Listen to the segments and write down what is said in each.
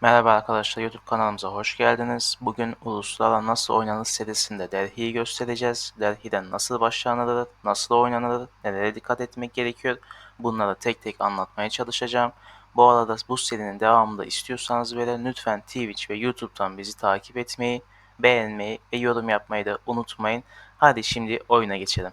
Merhaba arkadaşlar YouTube kanalımıza hoş geldiniz. Bugün Uluslararası Nasıl Oynanır serisinde Delhi'yi göstereceğiz. Delhi'den nasıl başlanılır, nasıl oynanılır, nelere dikkat etmek gerekiyor bunları tek tek anlatmaya çalışacağım. Bu arada bu serinin devamını da istiyorsanız böyle lütfen Twitch ve YouTube'dan bizi takip etmeyi, beğenmeyi ve yorum yapmayı da unutmayın. Hadi şimdi oyuna geçelim.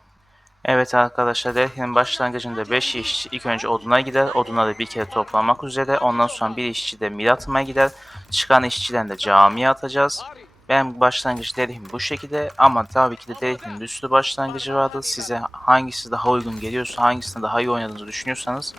Evet arkadaşlar Delhi'nin başlangıcında 5 işçi ilk önce oduna gider. Odunları bir kere toplamak üzere. Ondan sonra bir işçi de mil atmaya gider. Çıkan işçiden de camiye atacağız. Ben başlangıç Delhi'm bu şekilde ama tabii ki de Delhi'nin bir başlangıcı vardır. Size hangisi daha uygun geliyorsa, hangisini daha iyi oynadığınızı düşünüyorsanız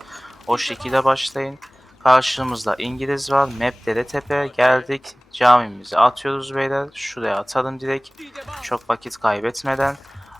o şekilde başlayın. Karşımızda İngiliz var. Map Deretepe geldik. Camimizi atıyoruz beyler. Şuraya atalım direkt. Çok vakit kaybetmeden.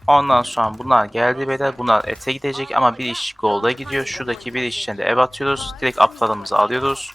Ondan sonra bunlar geldi beyler. Bunlar ete gidecek ama bir iş golda gidiyor. Şuradaki bir işçiye de ev atıyoruz. Direkt aptalımızı alıyoruz.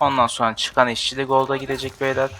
Ondan sonra çıkan işçi de golda gidecek beyler.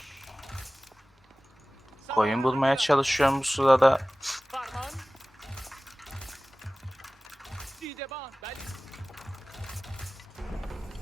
Koyun bulmaya çalışıyorum bu sırada.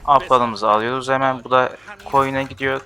Aptalımızı alıyoruz hemen. Bu da koyuna gidiyor.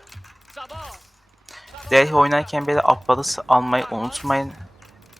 Delhi oynarken böyle aptalı almayı unutmayın.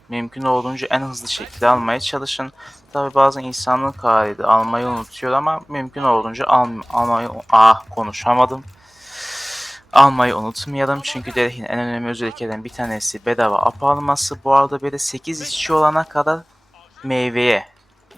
Mümkün olduğunca en hızlı şekilde almaya çalışın. Tabi bazı insanlık hali de almayı unutuyor ama mümkün olduğunca al, almayı... Ah konuşamadım. Almayı unutmayalım çünkü Delhi'nin en önemli özelliklerinden bir tanesi bedava ap alması. Bu arada böyle 8 işçi olana kadar meyveye,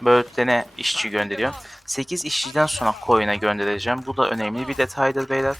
böğürtlene işçi gönderiyorum. 8 işçiden sonra koyuna göndereceğim. Bu da önemli bir detaydır beyler.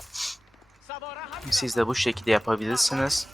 Siz de bu şekilde yapabilirsiniz.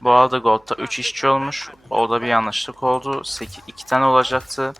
Bu arada Gold'da 3 işçi olmuş. Orada bir yanlışlık oldu. 8, 2 tane olacaktı.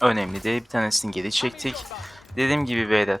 Önemli değil. Bir tanesini geri çektik. Dediğim gibi beyler.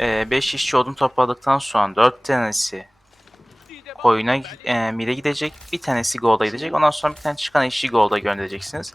E, 5 işçi odun topladıktan sonra 4 tanesi koyuna e, mire gidecek. Bir tanesi golda gidecek. Ondan sonra bir tane çıkan işçi golda göndereceksiniz.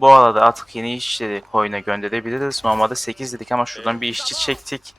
Bu arada artık yeni işçileri koyuna gönderebiliriz. Normalde 8 dedik ama şuradan bir işçi çektik.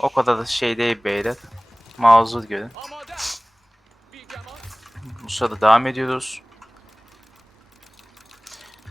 O kadar da şey değil beyler. Mazur görün. Bu sırada devam ediyoruz.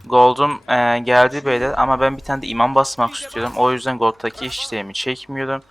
Gold'um e, geldi beyler ama ben bir tane de imam basmak istiyorum. O yüzden Gold'daki işçilerimi çekmiyorum.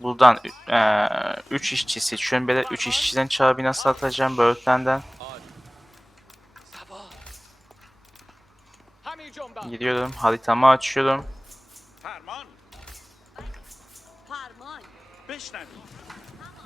Buradan 3 e, üç işçi seçiyorum beyler. 3 işçiden çağ binası atacağım böğürtlenden. Gidiyordum. Haritamı açıyorum.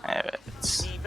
Evet.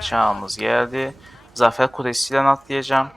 Çağımız geldi. Zafer Kulesi'yle atlayacağım.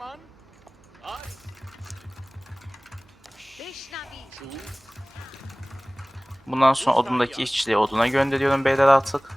Bundan sonra odundaki işçiliği oduna gönderiyorum beyler artık.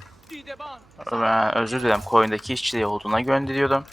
Özür dilerim koyundaki işçiliği oduna gönderiyorum.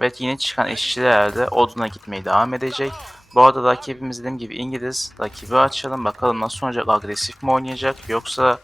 Ve yeni çıkan işçiler de oduna gitmeyi devam edecek. Bu arada rakibimiz dediğim gibi İngiliz. Rakibi açalım bakalım nasıl olacak. Agresif mi oynayacak yoksa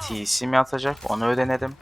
TC mi atacak onu öğrenelim.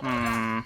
Hmm.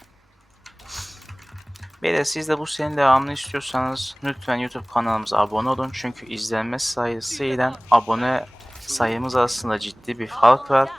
Bir de siz de bu serinin devamını istiyorsanız lütfen YouTube kanalımıza abone olun. Çünkü izlenme sayısıyla abone sayımız arasında ciddi bir fark var.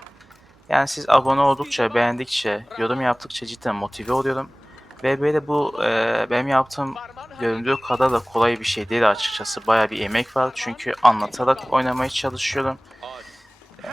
Yani siz abone oldukça, beğendikçe, yorum yaptıkça cidden motive oluyorum. Ve böyle bu e, benim yaptığım göründüğü kadar da kolay bir şey değil açıkçası. Baya bir emek var çünkü anlatarak oynamaya çalışıyorum.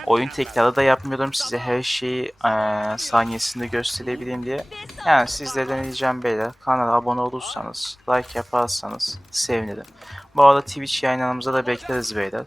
Oyun tekrarı da yapmıyorum size her şeyi e, saniyesinde gösterebileyim diye. Yani sizlerden ricam beyler kanala abone olursanız, like yaparsanız sevinirim. Bu arada Twitch yayınlarımıza da bekleriz beyler.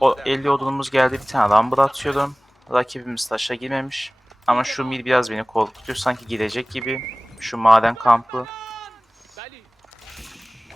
O 50 odunumuz geldi. Bir tane lambada atıyordum. Rakibimiz taşa girmemiş. Ama şu mil biraz beni korkutuyor. Sanki gidecek gibi. Şu maden kampı.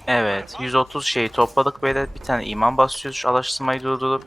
Evet. 130 şeyi topladık böyle. Bir tane iman basıyoruz. Şu araştırmayı durdurup.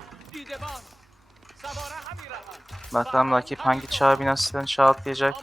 Bakalım rakip hangi çağ binasından çağ atlayacak.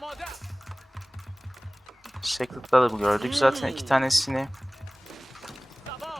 Secret'ları gördük zaten iki tanesini.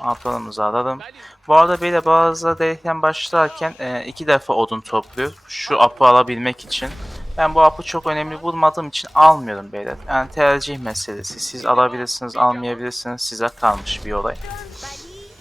Aptalımızı alalım. Bu arada böyle bazıları derken başlarken e, iki defa odun topluyor. Şu apı alabilmek için. Ben bu apı çok önemli bulmadığım için almıyorum beyler. Yani tercih meselesi. Siz alabilirsiniz, almayabilirsiniz. Size kalmış bir olay.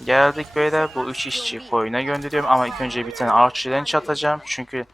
Geldik beyler. Bu üç işçi koyuna gönderiyorum. Ama ilk önce bir tane archer range atacağım. Çünkü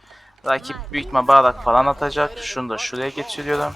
rakip büyük ihtimal bardak falan atacak. Şunu da şuraya getiriyorum.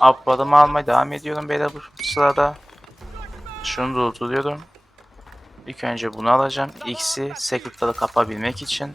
Aplarımı almaya devam ediyorum beyler bu sırada. Şunu durduruyorum. İlk önce bunu alacağım. X'i Secret'la kapabilmek için.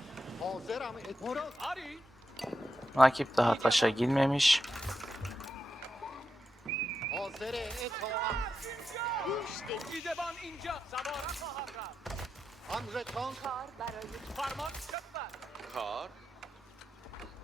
Rakip daha taşa girmemiş.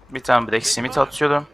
Bir tane blacksmith atıyorum.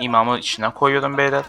İmamı içine koyuyorum beyler.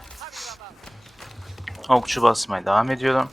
Okçu basmaya devam ediyorum.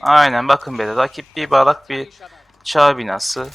Aynen bakın böyle rakip bir barak bir çağ binası.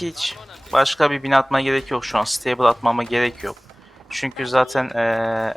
Hiç başka bir bina atmaya gerek yok şu an. Stable atmama gerek yok. Çünkü zaten ee,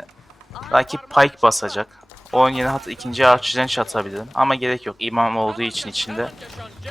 rakip pike basacak. Onun yerine hatta ikinci arçizen çatabilirim. Ama gerek yok. İmam olduğu için içinde.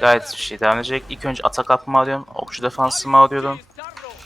Gayet bir şey devam edecek. İlk önce atak atma alıyorum. Okçu defansımı alıyorum.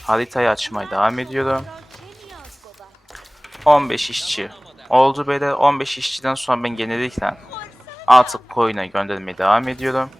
Haritayı açmaya devam ediyorum. 15 işçi Oldu beyler 15 işçiden sonra ben genellikle artık koyuna göndermeye devam ediyorum.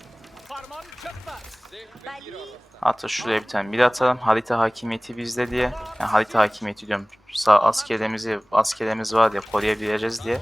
Hatta şuraya bir tane mil atalım. Harita hakimiyeti bizde diye. Yani harita hakimiyeti diyorum. Sağ askerimizi, askerimiz var diye koruyabileceğiz diye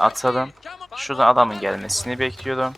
atalım. Şurada adamın gelmesini bekliyorum.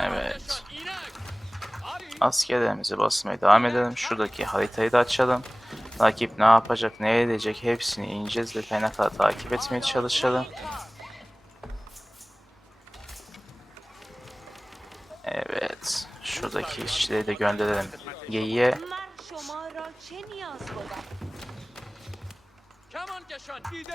Evet. Askerlerimizi basmaya devam edelim. Şuradaki haritayı da açalım. Rakip ne yapacak, ne edecek hepsini ineceğiz detayına kadar takip etmeye çalışalım. Evet. Şuradaki işçileri de gönderelim. Geyiğe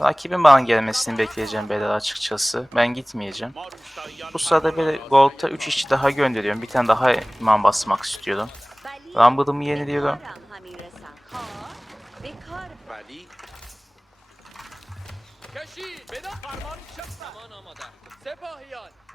Rakibin bana gelmesini bekleyeceğim beyler açıkçası. Ben gitmeyeceğim. Bu sırada böyle Gold'da 3 işçi daha gönderiyorum. Bir tane daha iman basmak istiyorum. Rumble'ımı yeniliyorum.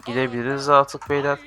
Gidebiliriz artık beyler.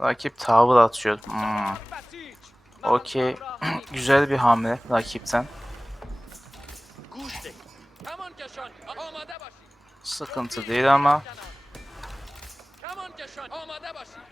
Rakip tavır atıyor. Hmm. Okey. Güzel bir hamle rakipten. Sıkıntı değil ama کمان کشان آماده باشید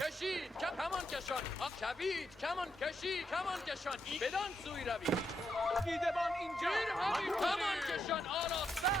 کشید ک- کمان کشان آ- شوید کمان کشید کمان کشان این- بدان سوی روید دیدبان اینجا کمان کشان آراسته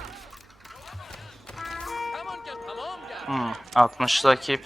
کمان کش تمام گرد hmm, 60 rakip.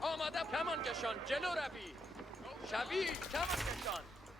آماده کمان کشان جلو روید شوید کمان کشان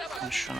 Yapın şunu.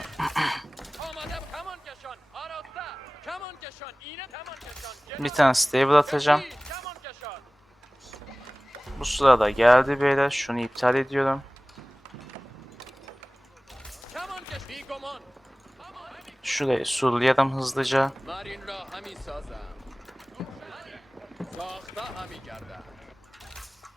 Bir tane stable atacağım. Bu sırada geldi beyler. Şunu iptal ediyorum. Şurayı surlayalım hızlıca.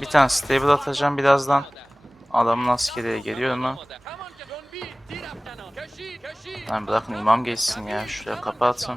Bir tane stable atacağım birazdan. Adamın askeriye geliyor ama. Lan bırakın imam geçsin ya. Şuraya kapatın.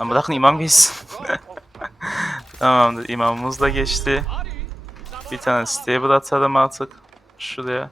Lan bırakın imam geçsin. Tamamdır imamımız da geçti. Bir tane stable atalım artık. Şuraya.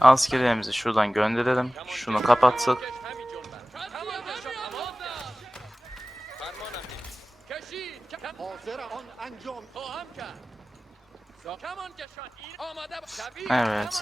Askerlerimizi şuradan gönderelim. Şunu kapattık.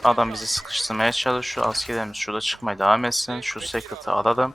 Adam bizi sıkıştırmaya çalışıyor. Askerlerimiz şurada çıkmaya devam etsin. Şu Secret'ı aladım.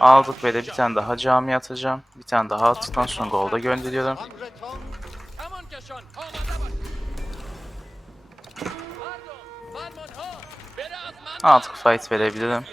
Aldık ve de bir tane daha cami atacağım. Bir tane daha attıktan sonra golda gönderiyorum. Artık fight verebilirim.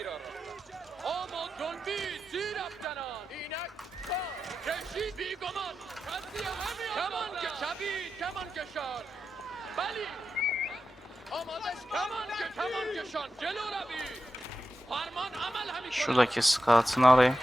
Şuradaki scout'ını alayım.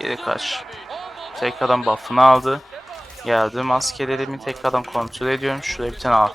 Geri kaç. Tekrardan buff'ını aldı. Geldi maskelerimi tekrardan kontrol ediyorum. Şuraya bir tane al.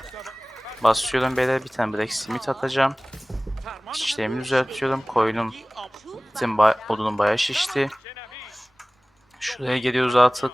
Basıyorum beyler bir tane blacksmith atacağım. İşlemini düzeltiyorum. Koyunum itin ba odunun bayağı şişti. Şuraya geliyoruz artık.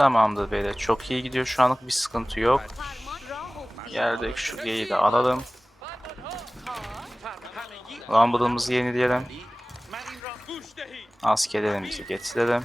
Tamamdır böyle çok iyi gidiyor şu anlık bir sıkıntı yok. Yerdeki şu geyi de alalım. Rumble'ımızı yenileyelim. Askerlerimizi getirelim.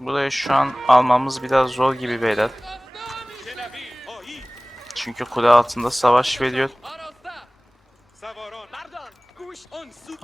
Burayı şu an almamız biraz zor gibi beyler. Çünkü kule altında savaş veriyor.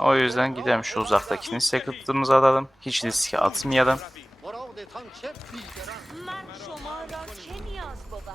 O yüzden gidelim şu uzaktakini sekretimizi alalım. Hiç riske atmayalım. مرادتان چه بیدرم من شما را چه نیاز بود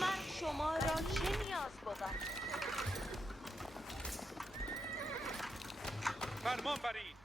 من شما را چه نیاز بود فرمان برید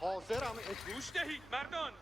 حاضرم ات گوش دهید مردان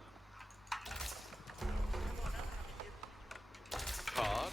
کار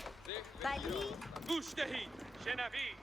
ولی گوش دهید شنوید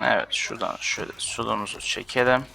Evet şuradan şöyle sudumuzu çekelim.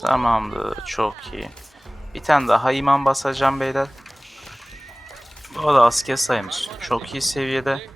Tamamdır çok iyi. Bir tane daha iman basacağım beyler. Bu da asker sayımız çok iyi seviyede.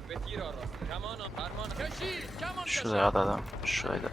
Şuraya alalım. Şöyle.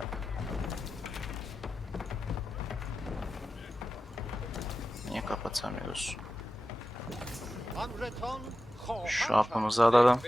Niye kapatamıyoruz? Şu hapımızı alalım.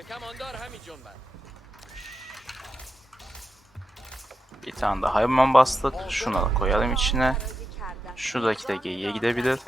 Bir tane daha hayvan bastık. Şunu da koyalım içine. Şuradaki de geyiğe gidebilir.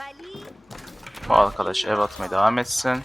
Bu arkadaş ev atmaya devam etsin.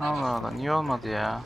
Allah Allah niye olmadı ya?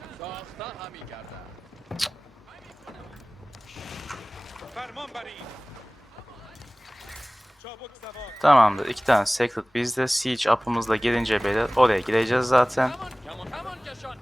Tamamdır. iki tane Sacred bizde. Siege up'ımızla gelince beyler oraya gireceğiz zaten.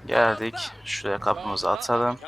Geldik. Şuraya kapımızı atalım.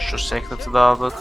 Şu Sacred'ı da aldık.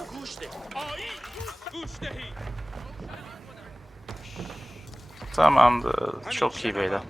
Tamamdır. Çok iyi beyler.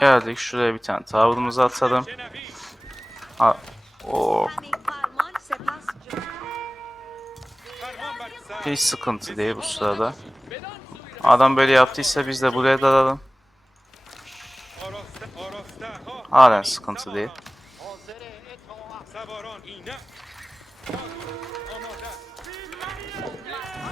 Geldik şuraya bir tane tavrımızı atalım. Ha, oh. Hiç sıkıntı değil bu sırada. Adam böyle yaptıysa biz de buraya dalalım. Halen sıkıntı değil.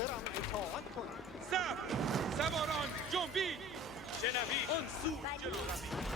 همیشه حاضرم اطاعت کنم صبر سواران جنبید شنوید آن سو جلو روید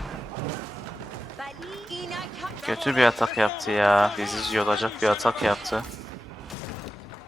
ولی اینک هم Kötü bir atak yaptı ya. Bizi yoracak bir atak yaptı.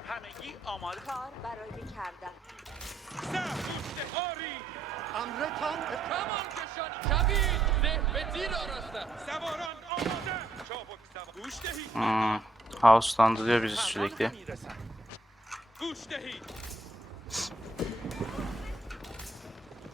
همگی آماده کار برای کردن صبر گوش ده آری امرتان کمان کشان شبید ده به تیر آراسته سواران آماده چابک سوار گوش دهید Hmm. House'landırıyor bizi sürekli.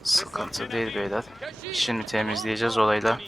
Sıkıntı değil beyler. Şimdi temizleyeceğiz olayı da.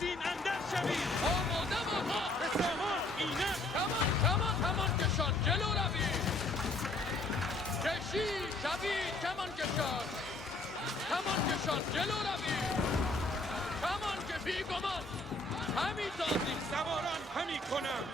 بزین اندر شوید آماده به سامان اینه کمان کمان کمان کشان. جلو روید کشید شبید کمان کشان. کمان کشان. جلو روید کمان که بیگمان همین سازی سواران همی کنم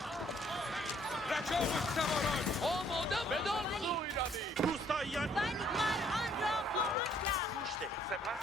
رجا و سواران. آماده بدان سوی روی روستاییان ولی من آن را خواهم کرد. گوش دهید سپس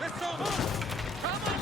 به سامان کار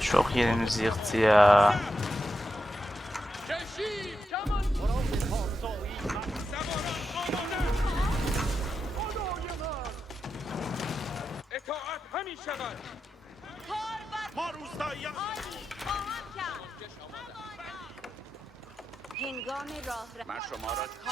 Çok yerimizi yıktı ya.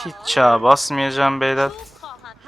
Hiç çağa basmayacağım beyler.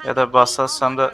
Ya da basarsam da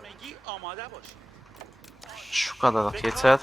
şu kadarlık yeter.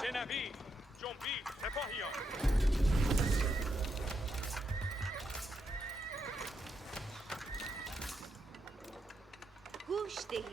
Kuş değil.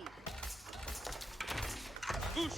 Kuş.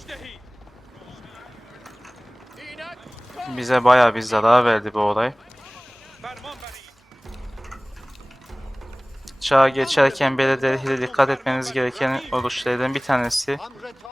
Bize baya bir zarar verdi bu olay. Çağa geçerken belediyelere dikkat etmeniz gereken oluşlardan bir tanesi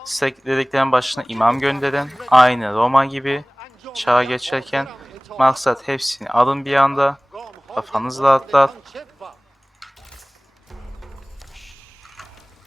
امرتان size dediklerin başına imam gönderin. Aynı Roma gibi çağa geçerken maksat hepsini alın bir anda. kafanız rahatlar.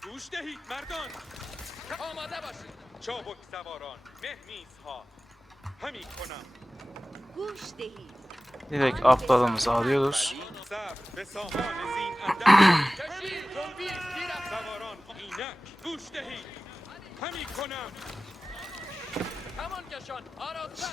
گوش دهید مردان آماده باشید چابک سواران مهمیزها همی کنم گوش دهید Direkt atlarımızı alıyoruz. صبر به سامان زین اندر کشید جنبید زیر سواران اینک گوش دهید همی کنم کمانکشان آراسته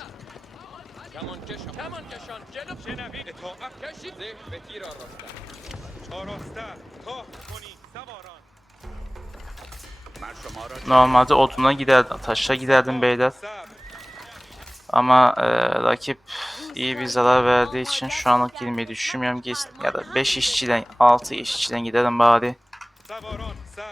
کمانکشان کمانکشان جلو شنوید اطاعت کشید زه به تیر آراسته آراسته تاه کنید سواران من شما را Normalde oduna giderdim, taşa giderdim beyler. صبر Ama e, rakip iyi bir zarar verdiği için şu anlık girmeyi düşünmüyorum. Gez- Ya da 5 işçiden 6 işçiden giderim bari.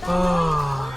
سواران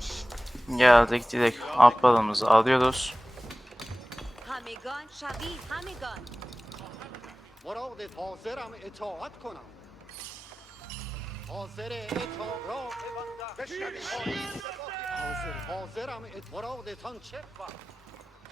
صبر Geldik direkt atlarımızı alıyoruz. همگان شوید همگان مراد حاضرم اطاعت کنم حاضر اطاعت را ببندم حاضر حاضرم ات- مرادتان چه وقت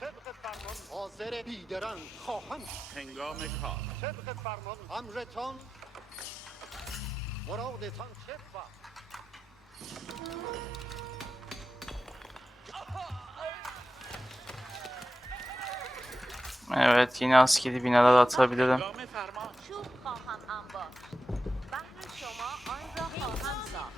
طبق فرمان حاضر بیدرن خواهم هنگام کار طبق فرمان امرتان morał de tang şefa. Evet yine askeri binada da atabilirim.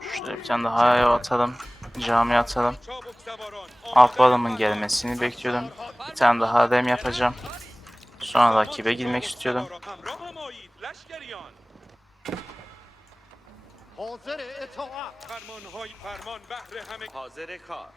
Şurada bir tane daha atalım. Cami atalım. Alpalamın gelmesini bekliyorum. Bir tane daha dem yapacağım. Sonra rakibe girmek istiyorum. همراه همایید لشکریان حاضر اطاعت فرمان های فرمان بهر همه حاضر کار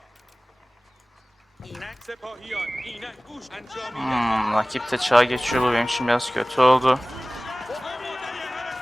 اینک سپاهیان اینک گوش انجامیدن Hmm, rakip de çağa geçiyor bu benim için biraz kötü oldu. آماده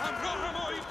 همراه همایید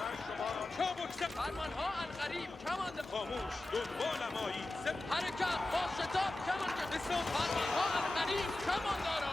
چابک سپ فرمانها عن قریب کمان خاموش دنبال همایید سپ حرکت با شتاب کمان بسیار فرمانها عن قریب کمان دارد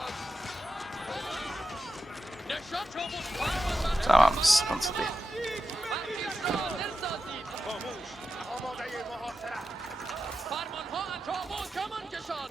Tamam sıkıntı değil. برخیز را حاضر سازید خاموش فرمانها عن چابک کمان کشان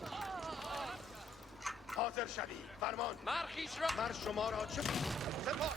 حاضر شوی فرمان مرخیش را بر شما را چه سپاه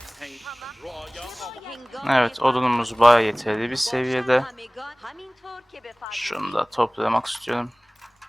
رعایا هنگام Evet odunumuz bayağı yeterli bir seviyede. همگان همینطور که بفرمایید Şunu da toplamak istiyorum.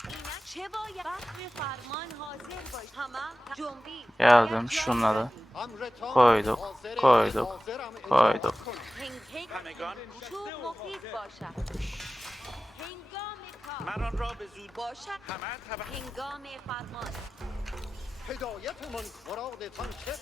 اینک چه باید بخر فرمان حاضر باش همه جنبی Geldim şunları. کایدا کایدا کایدا همگان مران را به زود باشد همه طبع هنگام فرمان. هدایتمان مرادتان شد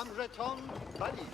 امرتان ولی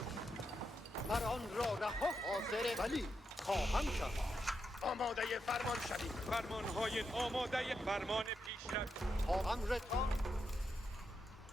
مران را رها حاضر ولی خواهم شد. آماده فرمان شوید فرمان های آماده فرمان پیشرفت تا امرتان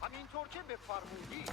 همینطور که بفرمودید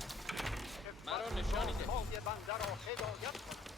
مرا نشانی ده. پای بنده را هدایت کنید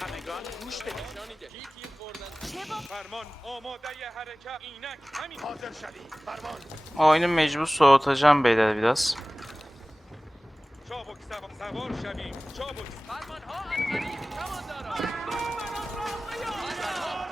همه همگان گوش بدید نشانیده کی تیر خوردن چه با فرمان آماده حرکت اینک همین حاضر شوید فرمان Oyunu mecbur soğutacağım beyler biraz. چابک سوار سوار شویم چابک فرمان ها از قریب کمانداران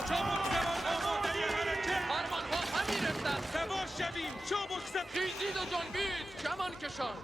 چابک سوار آماده حرکت فرمان ها همین رفتن سوار شویم چابک سوار خیزید و جنبید کمان کشان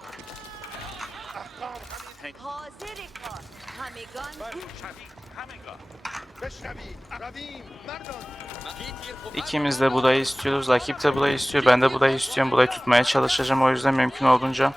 حاضر کار همگان گوش شوید همگان بشنوید رویم مردان کی تیر خورد İkimiz de burayı istiyoruz. Rakip de burayı istiyor. Ben de burayı istiyorum. Burayı tutmaya çalışacağım. O yüzden mümkün olduğunca.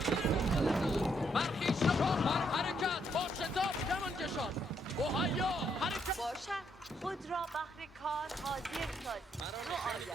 خود را بهر کار حاضر سازید تو آید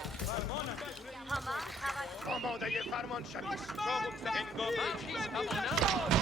همه توجه آماده فرمان شوید چابک سوار هنگام برخیز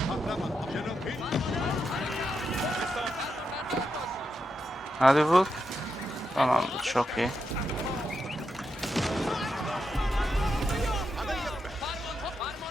کمانم جلو پیش Hadi vur. Tamam çok iyi.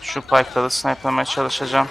Şu pike'ları snipe'lamaya çalışacağım.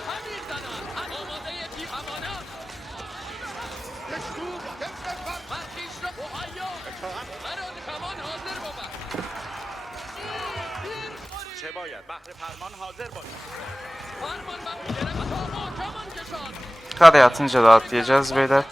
Araya atınca rahatlayacağız beyler.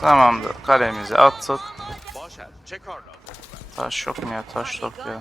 Tamamdır. Kalemizi attık. Taş yok mu ya? Taş yok ya.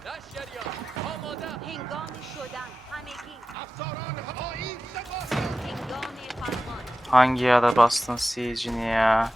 Hangi yara bastın siege'ini ya?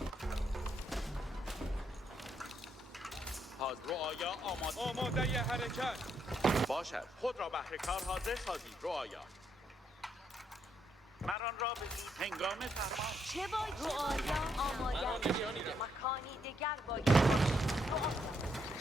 حاضر رعایا آماده آماده حرکت باشد خود را بهر کار حاضر سازید رعایا مران را بدید هنگام فرمان چه باید رعایا آماده نشانیده مکانی دگر باید تو آید.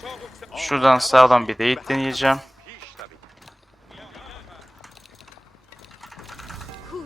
چابک Şuradan sağdan bir raid deneyeceğim.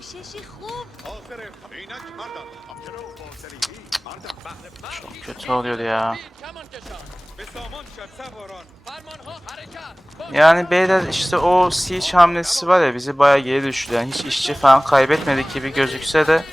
کوششی خوب حاضر اینک مردان جلو بازدلیری مردان برخیز Kötü oluyor ya. کمان کشان به سامان شد سواران فرمان ها حرکت با Yani beyler işte o siege hamlesi var ya bizi bayağı geri düşürdü. Yani hiç işçi falan kaybetmedik gibi gözükse de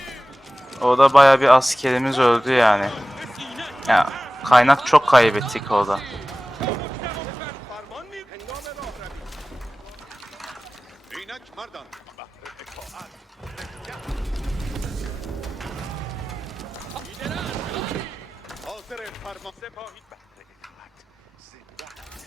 orada bayağı bir askerimiz öldü yani. Ya kaynak çok kaybettik orada.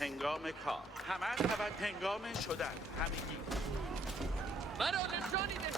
هنگام کار. همه شود هنگام شدن. همگی. مرا نشانیده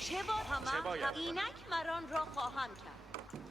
چه با همه؟ اینک مران را خواهم کرد.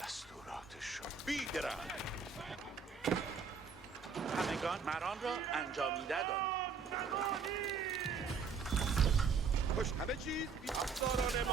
دستورات شما. بیدرند همگان مران را انجامیده دانید خوش همه چیز بی محاضر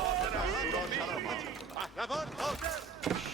پهلوان حاضر.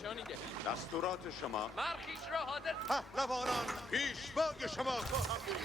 نشانیده دستورات شما. مرخیش را حاضر پهلوانان. پیشوای شما خواهم بود.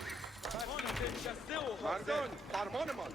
مردان فرمانمان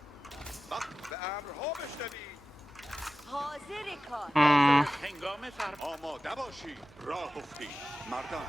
وقت به امرها بشنوید. حاضر کار. هنگام فرمان. آماده باشید. راه افتید مردان.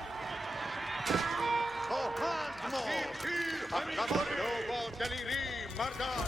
خواهند ما پهلوان رو با دلیری مردان.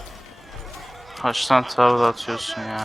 kaçtan tower atıyorsun ya.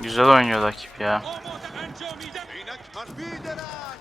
Güzel oynuyor rakip ya. آماده انجامیده اینک مرد بیدرنگ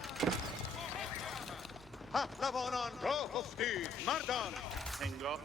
پهلوانان راه افتید مردان هنگام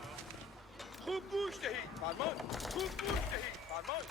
خوب گوش دهید فرمان خوب گوش دهید فرمان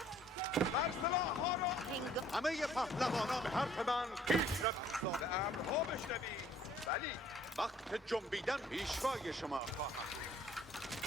بر سلاح‌ها را هنگام همه پهلوانان به حرف من پیش روید به امرها بشنوید ولی وقت جنبیدن پیشوای شما خواهم بود.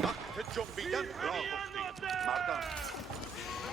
وقت جنبیدن راه افتید مردان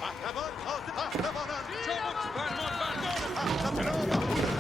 پهلوان حاضر پهلوانان چابک فرمان بردار پهلوان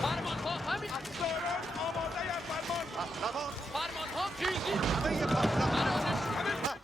فرمان ها همین افسران آماده فرمان پهلوان فرمان ها خیزید همه پهلوانان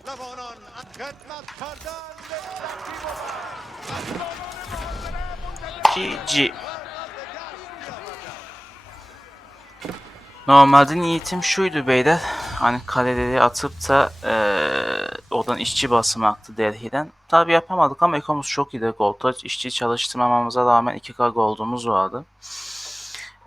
پهلوانان خدمت کردن به رقیب و GG. Normalde niyetim şuydu beyler. Hani kaleleri atıp da eee oradan işçi basmaktı Delhi'den. Tabi yapamadık ama ekomuz çok iyiydi. Gold'da işçi çalıştırmamamıza rağmen 2K gold'umuz vardı.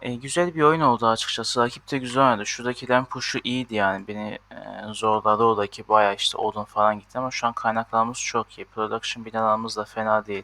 E, güzel bir oyun oldu açıkçası. Rakip de güzel oynadı. Şuradaki den push'u iyiydi yani. Beni e, zorladı oradaki. Bayağı işte odun falan gitti ama şu an kaynaklarımız çok iyi. Production binalarımız da fena değil.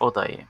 O da iyi.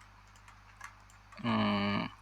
Hmm.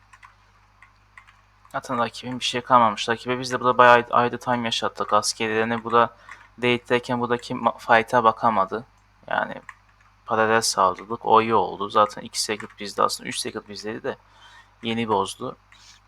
Zaten rakibin bir şey kalmamış. Rakibe biz de burada bayağı ayrı time yaşattık. Askerilerini burada date'deyken buradaki fight'a bakamadı. Yani paralel sağladık. O iyi oldu. Zaten 2 second bizde aslında 3 second bizdeydi de yeni bozdu.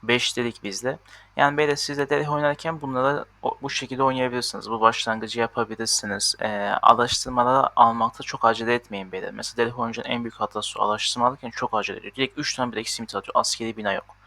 5 dedik bizde. Yani böyle siz de deli oynarken bunları bu şekilde oynayabilirsiniz. Bu başlangıcı yapabilirsiniz. Ee, araştırmaları almakta çok acele etmeyin böyle. Mesela deli oyuncunun en büyük hatası. Araştırma alırken çok acele ediyor. Direkt 3 tane Black Smith atıyor. Askeri bina yok.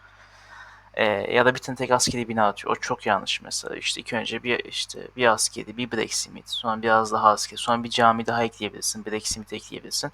Ee, ya da tane tek askeri bina atıyor. O çok yanlış mesela. İşte ilk önce bir işte bir askeri, bir Blacksmith, sonra biraz daha askeri, sonra bir cami daha ekleyebilirsin, Blacksmith ekleyebilirsin.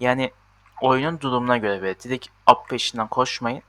Yani oyunun durumuna göre böyle direkt up peşinden koşmayın.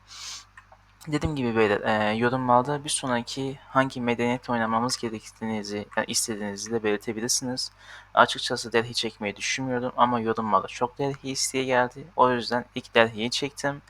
Dediğim gibi böyle e, yorumlarda bir sonraki hangi medeniyet oynamamız gerektiğinizi, yani istediğinizi de belirtebilirsiniz. Açıkçası Delhi çekmeyi düşünmüyordum ama yorumlarda çok Delhi isteği geldi. O yüzden ilk Delhi'yi çektim.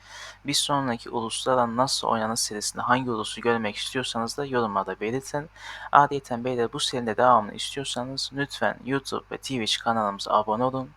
Bir sonraki uluslarla nasıl oynanır serisinde hangi ulusu görmek istiyorsanız da yorumlarda belirtin. Ayrıca beyler bu serinin devamını istiyorsanız lütfen YouTube ve Twitch kanalımıza abone olun.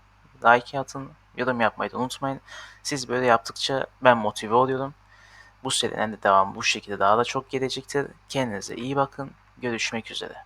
Like atın, yorum yapmayı da unutmayın. Siz böyle yaptıkça ben motive oluyorum. Bu serinin de devamı bu şekilde daha da çok gelecektir. Kendinize iyi bakın. Görüşmek üzere.